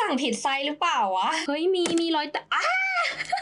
สั่งผิดไซส์หรือเปล่าวะ เฮ้ยมีมีรอยแตะอ้า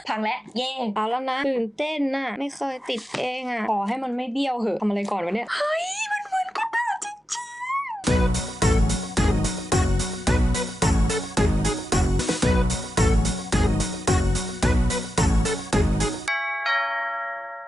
พังแล้วเย่เอาแล้วนะตื่นเต้นน่ะ ไม่เคยติดเองอะ ขอให้มันไม่เบี้ยวเหอะทำอะไรก่อนวะเนี่ย เฮ้ย มันเหมือนกระดาษจริง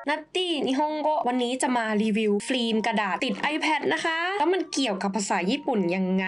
ๆนัตตี้นิฮงโกวันนี้จะมารีวิวฟิล์มกระดาษติด iPad นะคะ แล้วมันเกี่ยวกับภาษาญี่ปุ่นยังไง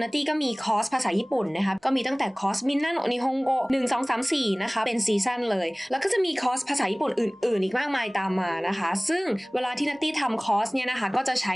นัตตี้ก็มีคอร์สภาษาญี่ปุ่นนะคะก็มีตั้งแต่คอร์สมินนาโนนิฮงโกหนึ่งสองสามสี่นะคะเป็นซีซั่นเลย แล้วก็จะมีคอร์สภาษาญี่ปุ่นอื่น ๆ อีกมากมายตามมานะคะ ซึ่งเวลาที่นัตตี้ทำคอร์สเนี่ยนะคะก็จะใช้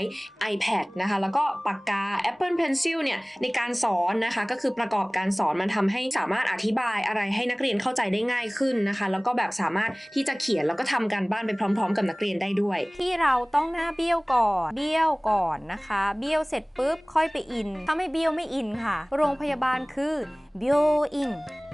iPad นะคะแล้วก็ปากกา Apple Pencil เนี่ยในการสอนนะคะก็คือประกอบการสอนมันทำให้สามารถอธิบายอะไรให้นักเรียนเข้าใจได้ง่ายขึ้นนะคะ แล้วก็แบบสามารถที่จะเขียนแล้วก็ทำการบ้านไปพร้อม ๆ กับนักเรียนได้ด้วย ที่เราต้องหน้าเบี้ยวก่อนเบี้ยวก่อนนะคะ เบี้ยวเสร็จปุ๊บค่อยไปอินถ้าไม่เบี้ยวไม่อินค่ะ โรงพยาบาลคือเบี้ยวอิง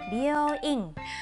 เบี้ยวอิง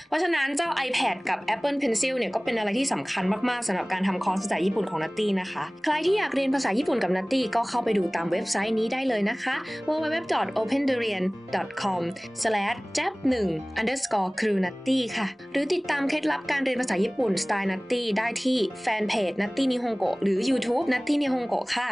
เพราะฉะนั้นเจ้า iPad กับ Apple Pencil เนี่ยก็เป็นอะไรที่สำคัญมาก ๆสำหรับการทำคอร์สภาษาญี่ปุ่นของนัตตี้นะคะ ใครที่อยากเรียนภาษาญี่ปุ่นกับนัตตี้ก็เข้าไปดูตามเว็บไซต์นี้ได้เลยนะคะ www.opendurian.com/jap1 underscore crew natty ค่ะ หรือติดตามเคล็ดลับการเรียนภาษาญี่ปุ่นสไตล์นัตตี้ได้ที่แฟนเพจนัตตี้นิฮงโกหรือ YouTube นัตตี้นิฮงโกค่ะ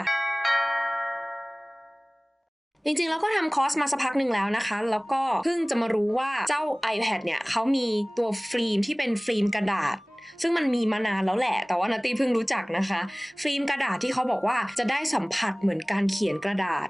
จริงๆแล้วก็ทำคอร์สมาสักพักหนึ่งแล้วนะคะ แล้วก็เพิ่งจะมารู้ว่าเจ้า iPad เนี่ยเขามีตัวฟิล์มที่เป็นฟิล์มกระดาษ ซึ่งมันมีมานานแล้วแหละ แต่ว่านาตี้เพิ่งรู้จักนะคะ ฟิล์มกระดาษที่เขาบอกว่าจะได้สัมผัสเหมือนการเขียนกระดาษ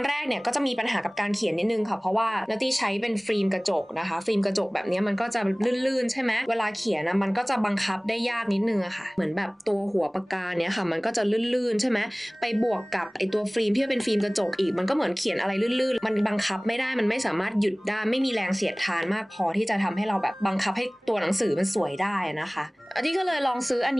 อนแรกเนี่ยก็จะมีปัญหากับการเขียนนิดนึงค่ะ เพราะว่านาตี้ใช้เป็นฟิล์มกระจกนะคะ ฟิล์มกระจกแบบนี้มันก็จะลื่นๆ ใช่ไหมเวลาเขียนนะมันก็จะบังคับได้ยากนิดนึงอะค่ะ เหมือนแบบตัวหัวปากกาเนี่ยค่ะ มันก็จะลื่นๆ ใช่ไหมไปบวกกับไอตัวฟิล์มที่เป็นฟิล์มกระจกอีก มันก็เหมือนเขียนอะไรลื่นๆ มันบังคับไม่ได้ มันไม่สามารถหยุดได้ ไม่มีแรงเสียดทานมากพอที่จะทำให้เราแบบบังคับให้ตัวหนังสือมันสวยได้นะคะอันนี้ก็เลยลองซื้ออัน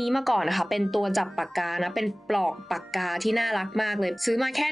นี้มาก่อนนะคะ เป็นตัวจับปากกานะ เป็นปลอกปากกาที่น่ารักมากเลย ซื้อมาแค่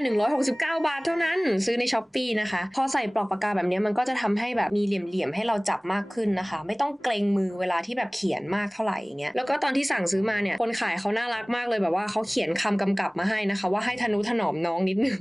169 บาทเท่านั้น ซื้อในช้อปปีนะคะ พอใส่ปลอกปากกาแบบนี้มันก็จะทำให้แบบมีเหลี่ยมๆให้เราจับมากขึ้นนะคะ ไม่ต้องเกรงมือเวลาที่แบบเขียนมากเท่าไหร่อย่างเงี้ย แล้วก็ตอนที่สั่งซื้อมาเนี่ย คนขายเขาน่ารักมากเลยแบบว่าเขาเขียนคำกำกับมาให้นะคะ ว่าให้ทนุถนอมน้องนิดนึง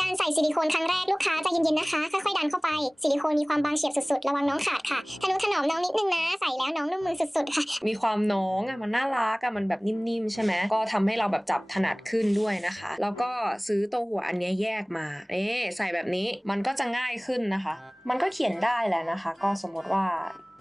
การใส่ซิลิโคนครั้งแรกลูกค้าใจเย็นๆนะคะ ค่อยๆดันเข้าไป ซิลิโคนมีความบางเฉียบสุดๆ ระวังน้องขาดค่ะ ทนุถนอมน้องนิดนึงนะ ใส่แล้วน้องนุ่มมือสุดๆค่ะ มีความน้องอะมันน่ารักอะมันแบบนิ่มๆใช่ไหมก็ทำให้เราแบบจับถนัดขึ้นด้วยนะคะ แล้วก็ซื้อตัวหัวอันนี้แยกมาเอ๊ใส่แบบนี้มันก็จะง่ายขึ้นนะคะ มันก็เขียนได้แหละนะคะ ก็สมมติว่า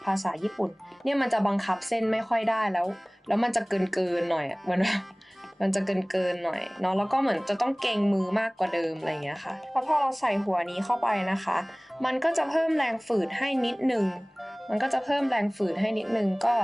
ภาษาญี่ปุ่น เนี่ยมันจะบังคับเส้นไม่ค่อยได้แล้ว แล้วมันจะเกินเกินๆหน่อยเหมือนแบบมันจะเกินเกินๆหน่อยเนาะแล้วก็เหมือนจะต้องเกรงมือมากกว่าเดิมอะไรอย่างเงี้ยค่ะพอพอเราใส่หัวนี้เข้าไปนะคะ มันก็จะเพิ่มแรงฝืดให้นิดนึง มันก็จะเพิ่มแรงฝืดให้นิดนึงก็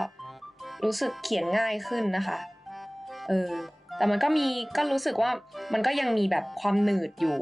รู้สึกเขียนง่ายขึ้นนะคะ เออ แต่มันก็มีก็รู้สึกว่ามันก็ยังมีแบบความหนืดอยู่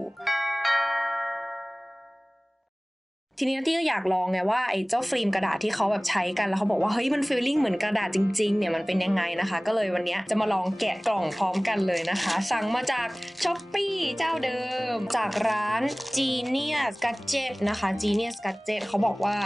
ทีนี้นัตตี้ก็อยากลองไงว่าไอ้เจ้าฟิล์มกระดาษที่เขาแบบใช้กันแล้วเขาบอกว่าเฮ้ยมันฟีลลิ่งเหมือนกระดาษจริงๆเนี่ยมันเป็นยังไงนะคะ ก็เลยวันนี้จะมาลองแกะกล่องพร้อมกันเลยนะคะ สั่งมาจากช้อปปีเจ้าเดิม จากร้าน Genius Gadget นะคะ Genius Gadget เขาบอกว่า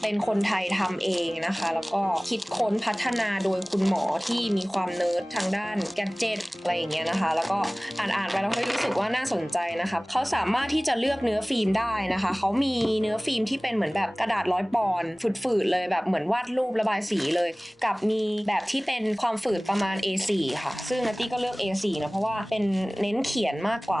เป็นคนไทยทำเองนะคะ แล้วก็คิดค้นพัฒนาโดยคุณหมอที่มีความเนิร์ดทางด้านแกจ e t อะไรอย่างเงี้ยนะคะ แล้วก็อ่านๆไปแล้วเฮ้ยรู้สึกว่าน่าสนใจนะคะเขาสามารถที่จะเลือกเนื้อฟิล์มได้นะคะเขามีเนื้อฟิล์มที่เป็นเหมือนแบบกระดาษร้อยปอนฝืดๆเลยแบบเหมือนวาดรูประบายสีเลย กับมีแบบที่เป็นความฝืดประมาณ A4 ค่ะ ซึ่งนัตตี้ก็เลือก A4 นะเพราะว่าเป็นเน้นเขียนมากกว่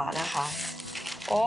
านะคะ โอ้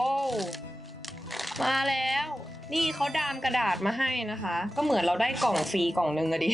มาแล้วนี่เขาดามกระดาษมาให้นะคะ ก็เหมือนเราได้กล่องฟรีกล่องหนึ่งอะดิ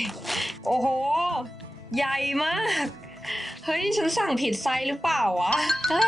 โอ้โห ใหญ่มาก เฮ้ยฉันสั่งผิดไซส์หรือเปล่าวะอ่า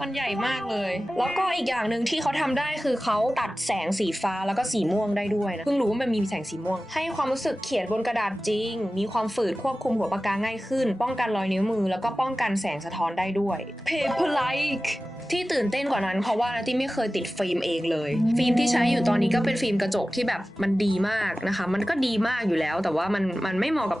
มันใหญ่มากเลย แล้วก็อีกอย่างหนึ่งที่เขาทำได้คือเขาตัดแสงสีฟ้าแล้วก็สีม่วงได้ด้วยนะเพิ่งรู้ว่ามันมีแสงสีม่วง ให้ความรู้สึกเขียนบนกระดาษจริง มีความฝืดควบคุมหัวปากกาง่ายขึ้น ป้องกันรอยนิ้วมือ แล้วก็ป้องกันแสงสะท้อนได้ด้วย Paper like ที่ตื่นเต้นกว่านั้นเพราะว่านาตี้ไม่เคยติดฟิล์มเองเลย ฟิล์มที่ใช้อยู่ตอนนี้ก็เป็นฟิล์มกระจกที่แบบมันดีมากนะคะ มันก็ดีมากอยู่แล้ว แต่ว่ามันมันไม่เหมาะกับ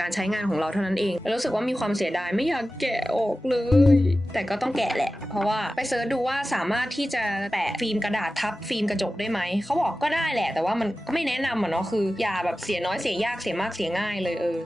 การใช้งานของเราเท่านั้นเองแล้วรู้สึกว่ามีความเสียดายไม่อยากแกะออกเลย แต่ก็ต้องแกะแหละ เพราะว่าไปเสิร์ชดูว่าสามารถที่จะแปะฟิล์มกระดาษทับฟิล์มกระจกได้ไหมเขาบอกก็ได้แหละ แต่ว่ามันก็ไม่แนะนำอะเนาะคืออย่าแบบเสียน้อยเสียยากเสียมากเสียง่ายเลยเออ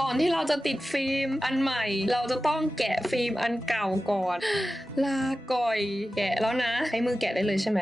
ก่อนที่เราจะติดฟิล์มอันใหม่ เราจะต้องแกะฟิล์มอันเก่าก่อน ลาก่อยแกะแล้วนะ ใช้มือแกะได้เลยใช่ไหม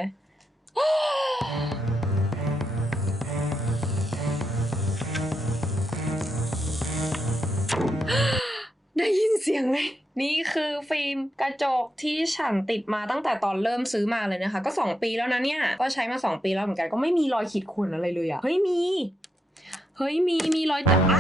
ได้ยินเสียงไหมนี่คือฟิล์มกระจกที่ฉันติดมาตั้งแต่ตอนเริ่มซื้อมาเลยนะคะ ก็ 2 ปีแล้วนะเนี่ย ก็ใช้มา 2 ปีแล้วเหมือนกันก็ไม่มีรอยขีดข่วนอะไรเลยอะเฮ้ยมี เฮ้ยมีมีรอยแต่อ้า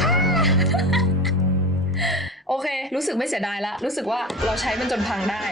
โอเค รู้สึกไม่เสียดายละ รู้สึกว่าเราใช้มันจนพังได้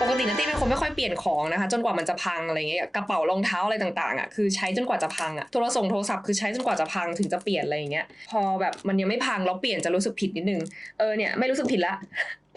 ปกตินัตตี้เป็นคนไม่ค่อยเปลี่ยนของนะคะ จนกว่ามันจะพังอะไรเงี้ย กระเป๋ารองเท้าอะไรต่างๆอะ คือใช้จนกว่าจะพังอะ โทรศัพท์โทรศัพท์คือใช้จนกว่าจะพังถึงจะเปลี่ยนอะไรเงี้ย พอแบบมันยังไม่พังแล้วเปลี่ยนจะรู้สึกผิดนิดนึง เออเนี่ยไม่รู้สึกผิดละ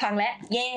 พังแล้วเย่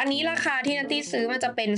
อันนี้ราคาที่นัตตี้ซื้อมันจะเป็น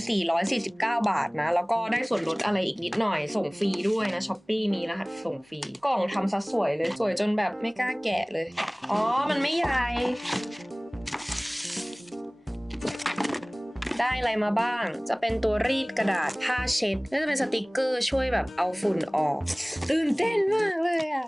449 บาทนะ แล้วก็ได้ส่วนลดอะไรอีกนิดหน่อย ส่งฟรีด้วยนะช้อปปีมีรหัสส่งฟรี กล่องทำซะสวยเลย สวยจนแบบไม่กล้าแกะเลย อ๋อ มันไม่ใหญ่ได้อะไรมาบ้าง จะเป็นตัวรีดกระดาษผ้าเช็ดน่าจะเป็นสติกเกอร์ช่วยแบบเอาฝุ่นออก ตื่นเต้นมากเลยอะ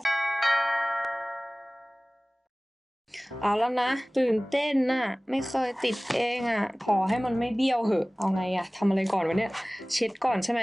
เอาแล้วนะ ตื่นเต้นน่ะ ไม่เคยติดเองอะขอให้มันไม่เบี้ยวเหอะ เอาไงอะทำอะไรก่อนวะเนี่ย เช็ดก่อนใช่ไหม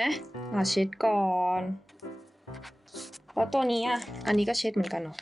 อ่าเช็ดก่อนแล้วตัวนี้อะอันนี้ก็เช็ดเหมือนกันเหรอ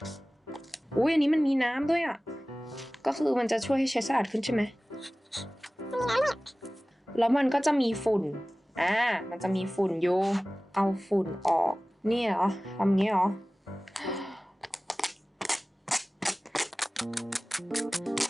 อุ้ยอันนี้มันมีน้ำด้วยอะก็คือมันจะช่วยให้เช็ดสะอาดขึ้นใช่ไหมแล้วมันก็จะมีฝุ่น อ่า มันจะมีฝุ่นอยู่ เอาฝุ่นออกนี่เหรอทำนี้เหรอ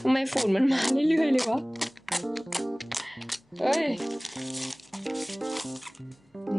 ำไมฝุ่นมันมาเรื่อยๆเลยวะ เฮ้ย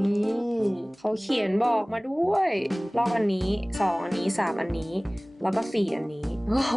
นี่เขาเขียนบอกมาด้วยลอกอันนี้สองอันนี้สามอันนี้ แล้วก็สี่อันนี้ โอ้โห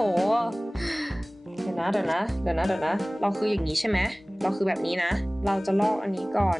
เดี๋ยวนะเดี๋ยวนะเดี๋ยวนะเดี๋ยวนะ เราคืออย่างนี้ใช่ไหม เราคือแบบนี้นะ เราจะลอกอันนี้ก่อน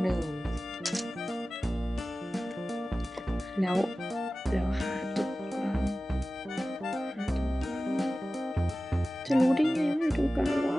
หนึ่งแล้ว ไงว่า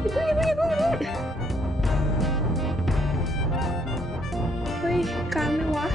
อยู่ตรงวะเพิ่งอย่าเพิ่งอย่าเพิ่งอย่าเฮ้ยกลางไหมวะ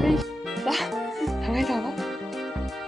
เฮ้ยแล้วทำไงต่อวะ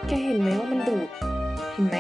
แกเห็นไหมว่ามันดูด เห็นไหม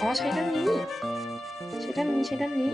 อ๋อใช้ด้านนี้ ใช้ด้านนี้ใช้ด้านนี้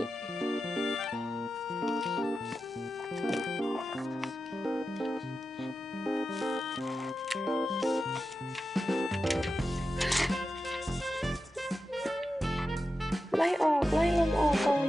ไล่ออก ไล่ลมออกก่อน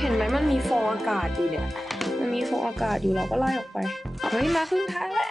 เห็นไหมมันมีฟองอากาศอยู่เนี่ย มันมีฟองอากาศอยู่เราก็ไล่ออกไปเฮ้ยมาครึ่งทางแล้ว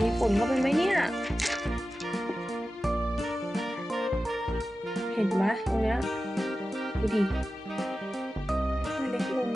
มีฝนเข้าไปไหมเนี่ย ห็นไหมตรงเนี้ยดูดิมันเล็กลง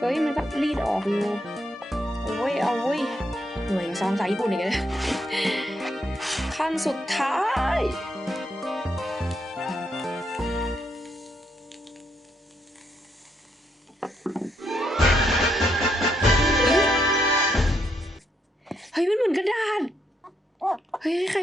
เฮ้ยมันก็รีดออกอยู่โอ้ยเอาเว้ยหน่วยซ้อมสายญี่ปุ่นอีกแล้วขั้นสุดท้าย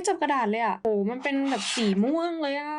จับกระดาษเลยอะโอ้มันเป็นแบบสีม่วงเลยอะ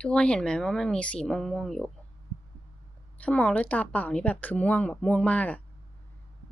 ทุกคนเห็นไหมว่ามันมีสีม่วงๆอยู่ ถ้ามองด้วยตาเปล่านี่แบบคือม่วงแบบม่วงมากอะ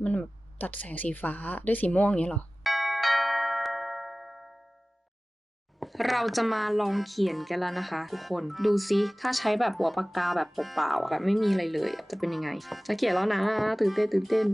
มันแบบตัดแสงสีฟ้าด้วยสีม่วงอย่างนี้ยเหรอ เราจะมาลองเขียนกันแล้วนะคะ ทุกคน ดูซิถ้าใช้แบบหัวปากกาแบบเปล่าๆอะแบบไม่มีอะไรเลยอะจะเป็นยังไง จะเขียนแล้วนะตื่นเต้นตื่นเต้น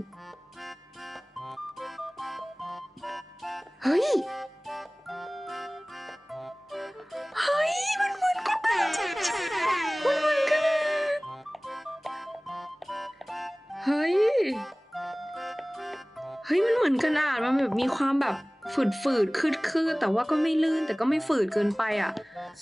ฮ้ยมันเหมือนกระดาษมันแบบมีความแบบฝืดฝืดคืดคืดแต่ว่าก็ไม่ลื่นแต่ก็ไม่ฝืดเกินไปอะ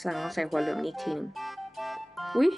สั่งเอาใส่หัวเหลืองอีกทีนึงอุ้ย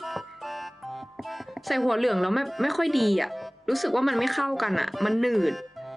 ใส่หัวเหลืองแล้วไม่ไม่ค่อยดีอะ รู้สึกว่ามันไม่เข้ากันอะ มันหนืด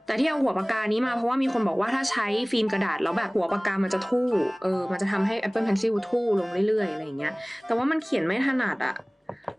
แต่ที่เอาหัวปากกานี้มาเพราะว่ามีคนบอกว่าถ้าใช้ฟิล์มกระดาษแล้วแบบหัวปากกามันจะทู่เออมันจะทำให้ Apple Pencil ทู่ลงเรื่อยๆอะไรอย่างเงี้ย แต่ว่ามันเขียนไม่ถนัดอะ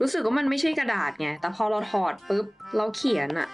รู้สึกว่ามันไม่ใช่กระดาษไงแต่พอเราถอดปุ๊บเราเขียนอะ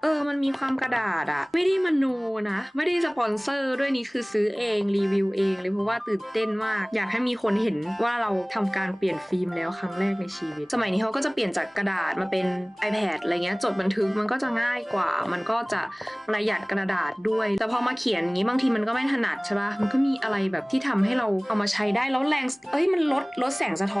เออ มันมีความกระดาษอะไม่ได้มโนนะ ไม่ได้สปอนเซอร์ด้วยนี่คือซื้อเองรีวิวเองเลยเพราะว่าตื่นเต้นมาก อยากให้มีคนเห็นว่าเราทำการเปลี่ยนฟิล์มแล้วครั้งแรกในชีวิต สมัยนี้เขาก็จะเปลี่ยนจากกระดาษมาเป็น iPad อะไรเงี้ยจดบันทึกมันก็จะง่ายกว่า มันก็จะประหยัดกระดาษด้วย แต่พอมาเขียนอย่างนี้บางทีมันก็ไม่ถนัดใช่ปะมันก็มีอะไรแบบที่ทำให้เราเอามาใช้ได้แล้วแรงเอ้ยมันลดลดแสงสะท้อ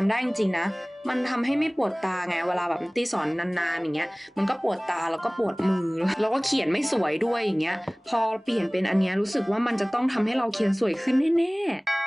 นได้จริงๆนะมันทำให้ไม่ปวดตาไงเวลาแบบตีสอนนานๆอย่างเงี้ย มันก็ปวดตาแล้วก็ปวดมือ แล้วก็เขียนไม่สวยด้วยอย่างเงี้ย พอเปลี่ยนเป็นอันเนี้ยรู้สึกว่ามันจะต้องทำให้เราเขียนสวยขึ้นแน่ๆ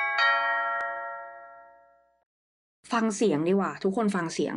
ฟังเสียงดีกว่า ทุกคนฟังเสียง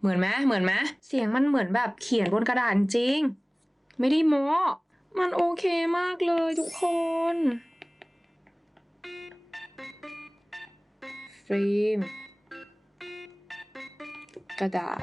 เหมือนไหมเหมือนไหมเสียงมันเหมือนแบบเขียนบนกระดาษจริง ไม่ได้โม้มันโอเคมากเลยทุกคน ฟิล์มกระดาษ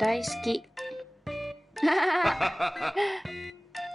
ได้สกิ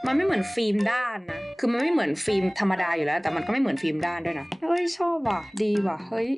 มันไม่เหมือนฟิล์มด้านนะ คือมันไม่เหมือนฟิล์มธรรมดาอยู่แล้ว แต่มันก็ไม่เหมือนฟิล์มด้านด้วยนะ เฮ้ยชอบว่ะ ดีว่ะ เฮ้ย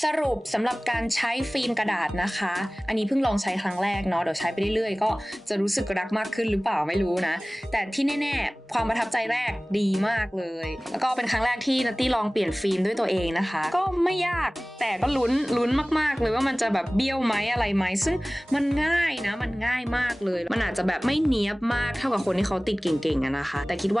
สรุปสำหรับการใช้ฟิล์มกระดาษนะคะ อันนี้เพิ่งลองใช้ครั้งแรกเนาะ เดี๋ยวใช้ไปเรื่อยๆ ก็จะรู้สึกรักมากขึ้นหรือเปล่าไม่รู้นะ แต่ที่แน่ๆ ความประทับใจแรกดีมากเลย แล้วก็เป็นครั้งแรกที่นัตตี้ลองเปลี่ยนฟิล์มด้วยตัวเองนะคะ ก็ไม่ยาก แต่ก็ลุ้นลุ้นมากๆ เลยว่ามันจะแบบเบี้ยวไหมอะไรไหม ซึ่งมันง่ายนะ มันง่ายมากเลย มันอาจจะแบบไม่เนี้ยบมากเท่ากับคนที่เขาติดเก่งๆนะคะ แต่คิดว่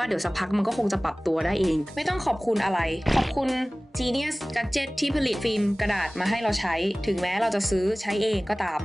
าเดี๋ยวสักพักมันก็คงจะปรับตัวได้เอง ไม่ต้องขอบคุณอะไร ขอบคุณ Genius Gadget ที่ผลิตฟิล์มกระดาษมาให้เราใช้ ถึงแม้เราจะซื้อใช้เองก็ตาม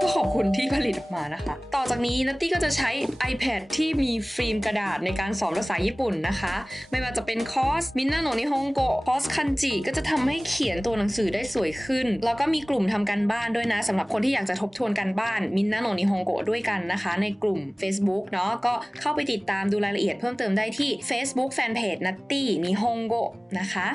ก็ขอบคุณที่ผลิตออกมานะคะ ต่อจากนี้นัตตี้ก็จะใช้ iPad ที่มีฟิล์มกระดาษในการสอนภาษาญี่ปุ่นนะคะ ไม่ว่าจะเป็นคอร์สมินนาโนนิฮงโกคอร์สคันจิก็จะทำให้เขียนตัวหนังสือได้สวยขึ้น แล้วก็มีกลุ่มทำการบ้านด้วยนะสำหรับคนที่อยากจะทบทวนการบ้านมินนาโนนิฮงโกด้วยกันนะคะ ในกลุ่ม Facebook เนาะก็เข้าไปติดตามดูรายละเอียดเพิ่มเติมได้ที่ Facebook Fanpage นัตตี้นิฮงโกนะคะ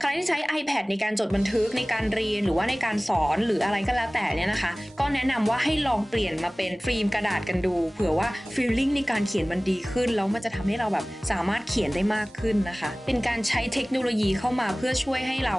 ใครที่ใช้ iPad ในการจดบันทึกในการเรียนหรือว่าในการสอนหรืออะไรก็แล้วแต่เนี่ยนะคะ ก็แนะนำว่าให้ลองเปลี่ยนมาเป็นฟิล์มกระดาษกันดู เผื่อว่าฟีลลิ่งในการเขียนมันดีขึ้นแล้วมันจะทำให้เราแบบสามารถเขียนได้มากขึ้นนะคะ เป็นการใช้เทคโนโลยีเข้ามาเพื่อช่วยให้เรา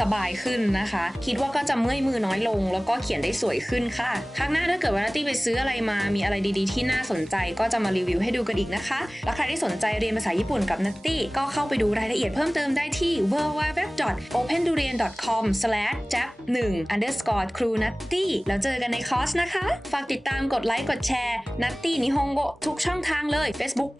สบายขึ้นนะคะ คิดว่าก็จะเมื่อยมือน้อยลง แล้วก็เขียนได้สวยขึ้นค่ะครั้งหน้าถ้าเกิดว่านัตตี้ไปซื้ออะไรมามีอะไรดีๆ ที่น่าสนใจก็จะมารีวิวให้ดูกันอีกนะคะ แล้วใครที่สนใจเรียนภาษาญี่ปุ่นกับนัตตี้ก็เข้าไปดูรายละเอียดเพิ่มเติมได้ที่ www.openduen.com www.opendurian.com/jap1 underscore ครูนัตตี้แล้วเจอกันในคอร์สนะคะ ฝากติดตามกดไลค์กดแชร์นัตตี้นิฮงโกทุกช่องทางเลย Facebook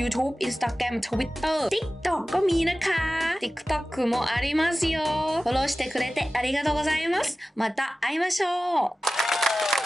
YouTube Instagram Twitter TikTok ก็มีนะคะ TikTok もありますよフォローしてくれてありがとうございますまた会いましょう